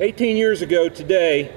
18 years ago today,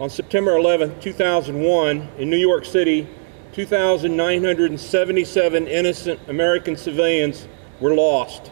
on September 11, 2001, in New York City, 2,977 innocent American civilians were lost.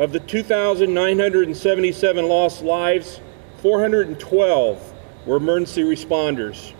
Of the 2,977 lost lives, 412 were emergency responders,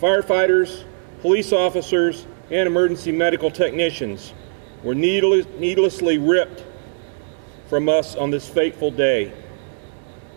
firefighters, police officers, and emergency medical technicians were needless, needlessly ripped from us on this fateful day.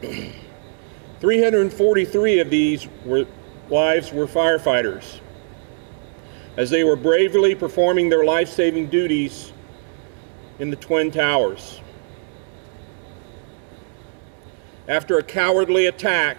343 of these were, lives were firefighters as they were bravely performing their life saving duties in the Twin Towers. After a cowardly attack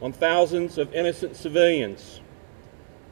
on thousands of innocent civilians,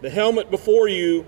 the helmet before you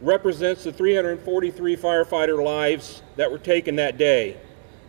represents the 343 firefighter lives that were taken that day.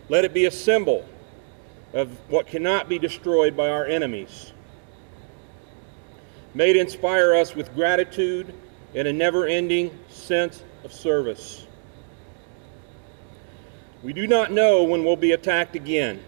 Let it be a symbol of what cannot be destroyed by our enemies. May it inspire us with gratitude and a never ending sense of service. We do not know when we'll be attacked again.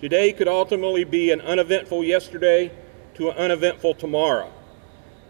Today could ultimately be an uneventful yesterday to an uneventful tomorrow.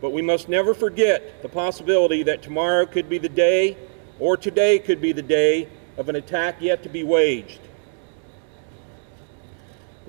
But we must never forget the possibility that tomorrow could be the day, or today could be the day, of an attack yet to be waged.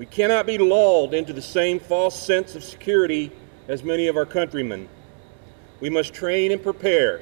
We cannot be lulled into the same false sense of security as many of our countrymen. We must train and prepare.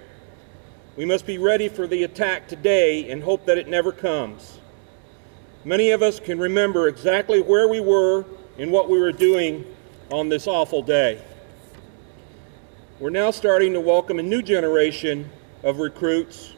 We must be ready for the attack today and hope that it never comes. Many of us can remember exactly where we were and what we were doing on this awful day. We're now starting to welcome a new generation of recruits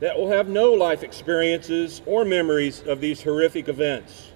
that will have no life experiences or memories of these horrific events.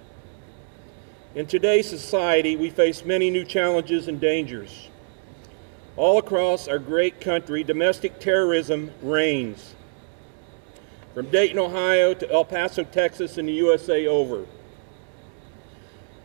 In today's society, we face many new challenges and dangers. All across our great country, domestic terrorism reigns. From Dayton, Ohio to El Paso, Texas, and the USA over.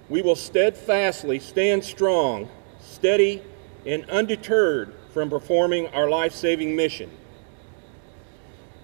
We will steadfastly stand strong, steady, and undeterred from performing our life saving mission.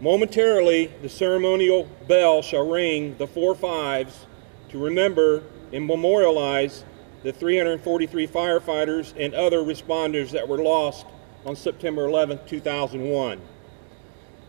Momentarily, the ceremonial bell shall ring the four fives to remember and memorialize the 343 firefighters and other responders that were lost on September 11, 2001.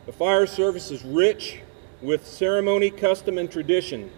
The fire service is rich with ceremony, custom, and tradition.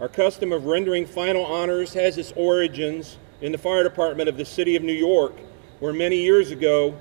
Our custom of rendering final honors has its origins in the fire department of the city of New York where many years ago,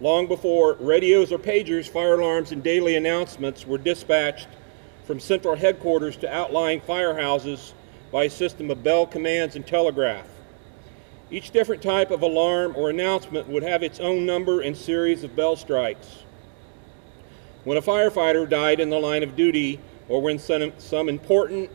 long before radios or pagers, fire alarms, and daily announcements were dispatched from central headquarters to outlying firehouses by a system of bell commands and telegraph. Each different type of alarm or announcement would have its own number and series of bell strikes. When a firefighter died in the line of duty or when some, some important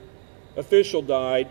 official died,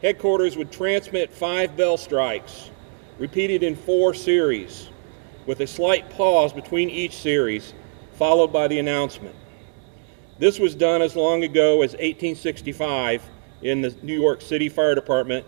headquarters would transmit five bell strikes repeated in four series, with a slight pause between each series, followed by the announcement. This was done as long ago as 1865 in the New York City Fire Department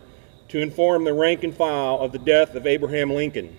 to inform the rank and file of the death of Abraham Lincoln.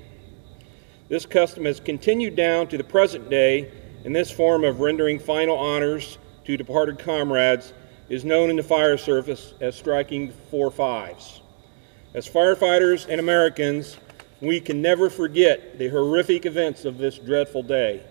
This custom has continued down to the present day, and this form of rendering final honors to departed comrades is known in the fire service as striking four fives. As firefighters and Americans, we can never forget the horrific events of this dreadful day.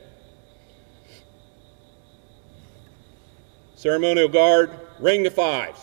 Ceremonial guard, ring the fives.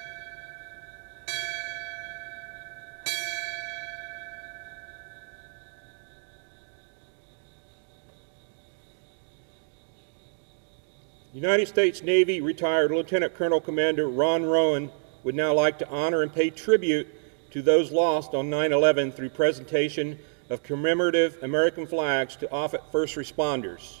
United States Navy retired Lieutenant Colonel Commander Ron Rowan would now like to honor and pay tribute to those lost on 9 11 through presentation of commemorative American flags to Offutt first responders.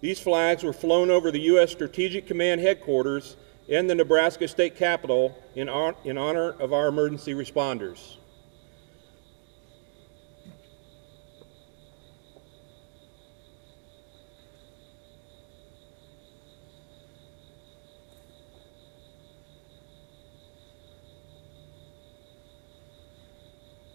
These flags were flown over the U.S. Strategic Command headquarters and the Nebraska State Capitol in honor of our emergency responders.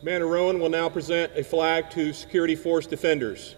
Commander Rowan will now present a flag to security force defenders.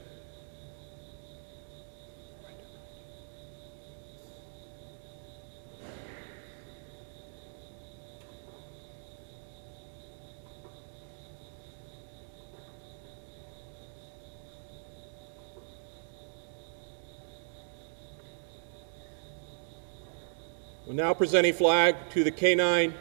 We'll now present a flag to the K-9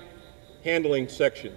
handling section.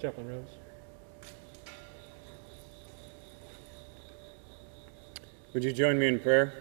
Chaplain Rose. Would you join me in prayer?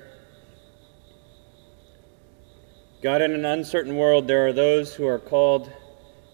God, in an uncertain world, there are those who are called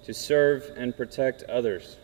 to serve and protect others.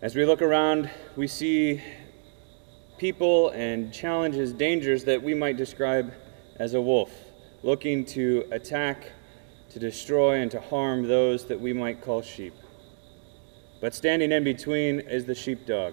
As we look around, we see people and challenges, dangers that we might describe as a wolf, looking to attack, to destroy, and to harm those that we might call sheep. But standing in between is the sheepdog.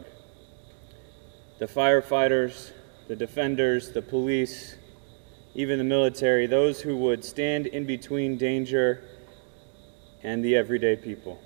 The firefighters, the defenders, the police, even the military, those who would stand in between danger and the everyday people.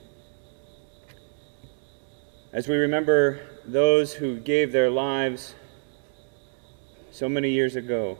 As we remember those who gave their lives so many years ago,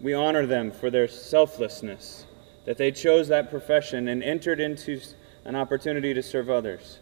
we honor them for their selflessness, that they chose that profession and entered into an opportunity to serve others.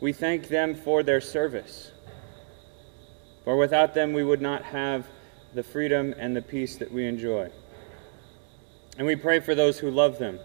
We thank them for their service. For without them, we would not have the freedom and the peace that we enjoy. And we pray for those who love them,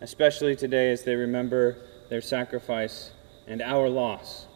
especially today as they remember their sacrifice and our loss.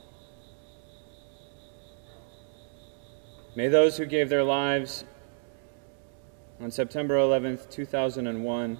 May those who gave their lives on September 11th, 2001,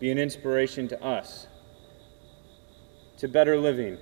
be an inspiration to us to better living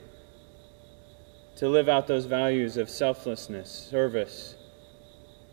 to live out those values of selflessness, service,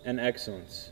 and excellence.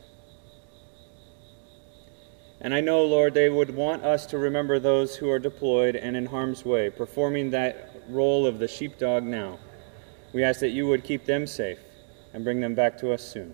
And I know, Lord, they would want us to remember those who are deployed and in harm's way, performing that role of the sheepdog now. We ask that you would keep them safe and bring them back to us soon.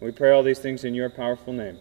We pray all these things in your powerful name.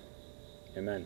Amen.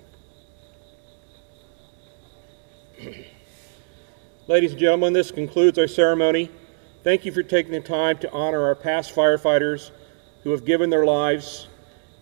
Ladies and gentlemen, this concludes our ceremony. Thank you for taking the time to honor our past firefighters who have given their lives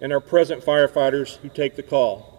and our present firefighters who take the call.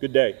Good day.